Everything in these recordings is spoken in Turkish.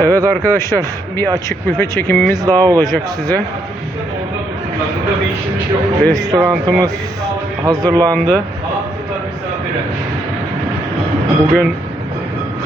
Evet arkadaşlar bir açık büfe çekimimiz daha olacak size. Restorantımız hazırlandı. Bugün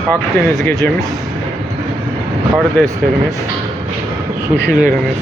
Akdeniz gecemiz. Karideslerimiz, suşilerimiz,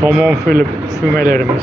somon fümelerimiz,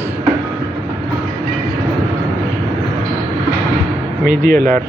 midyeler,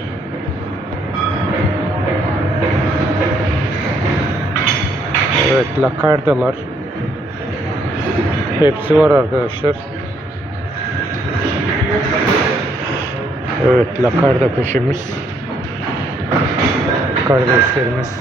evet lakardalar, hepsi var arkadaşlar. Evet, lakarda köşemiz. Karideslerimiz.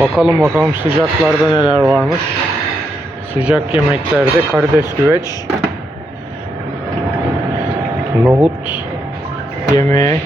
Bakalım bakalım sıcaklarda neler varmış. Sıcak yemeklerde karides güveç. Nohut yemeği.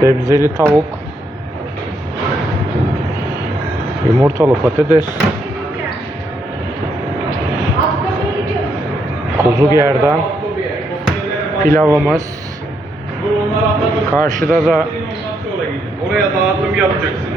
Sebzeli tavuk. Yumurtalı patates. Kuzu gerdan. Pilavımız. Karşıda da Oraya dağıtım yapacaksın.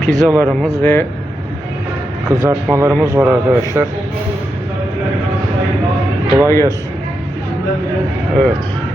pizzalarımız ve kızartmalarımız var arkadaşlar. Kolay gelsin. Evet.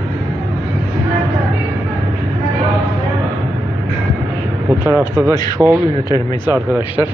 Bu tarafta da şov ünitemiz arkadaşlar.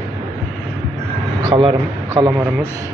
Kalarım, kalamarımız.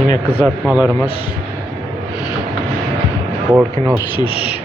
Yine kızartmalarımız. Porkinos şiş.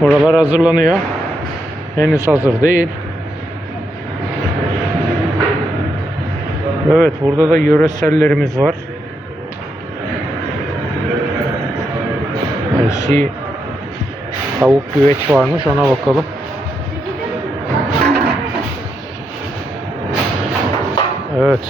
Buralar hazırlanıyor. Henüz hazır değil. Evet burada da yöresellerimiz var. Şey, tavuk güveç varmış ona bakalım. Evet.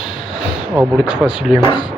Obrit fasulyemiz.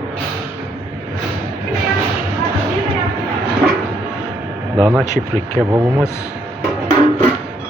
Dana çiftlik kebabımız.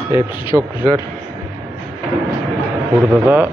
Hepsi çok güzel. Burada da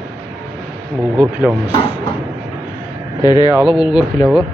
bulgur pilavımız. Tereyağlı bulgur pilavı.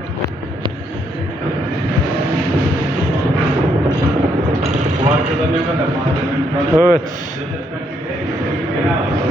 Evet.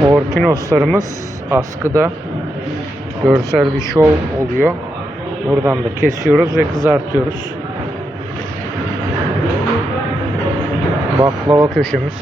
Orkinoslarımız askıda. Görsel bir şov oluyor. Buradan da kesiyoruz ve kızartıyoruz. Baklava köşemiz.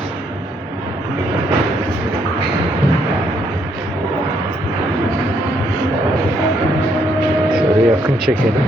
Şöyle yakın çekelim.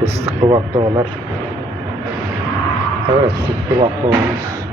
Fıstıklı baklavalar. Evet, sütlü baklavamız.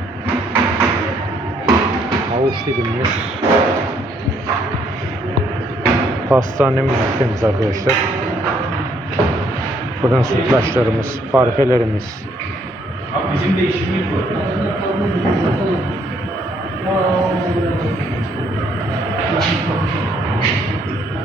Havuç dilimimiz. Pastane ünitemiz arkadaşlar. Fırın sütlaçlarımız, parfelerimiz. Abi bizim de işimiz.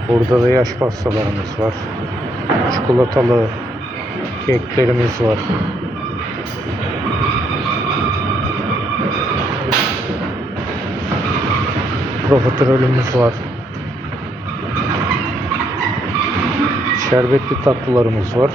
Burada da yaş pastalarımız var. Çikolatalı keklerimiz var. Profiterolümüz var. Şerbetli tatlılarımız var.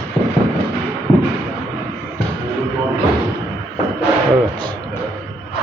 Evet.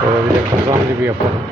Şöyle bir de kazan gibi yapalım.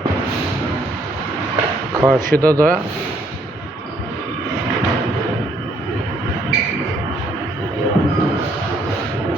Karşıda da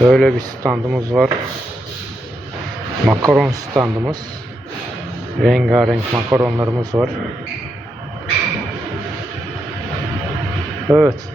Böyle bir standımız var. Makaron standımız. Rengarenk makaronlarımız var. Evet.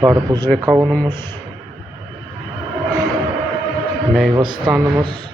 Karpuz ve kavunumuz. Meyve standımız.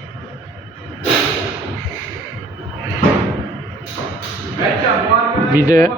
Bir de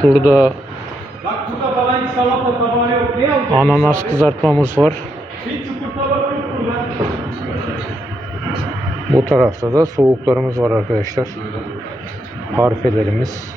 şurada ananas kızartmamız var. Bu tarafta da soğuklarımız var arkadaşlar. Parfelerimiz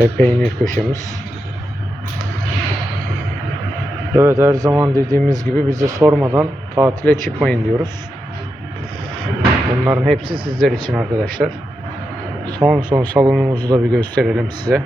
ve peynir köşemiz. Evet her zaman dediğimiz gibi bize sormadan tatile çıkmayın diyoruz. Bunların hepsi sizler için arkadaşlar. Son son salonumuzu da bir gösterelim size.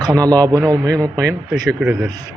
Kanala abone olmayı unutmayın. Teşekkür ederiz.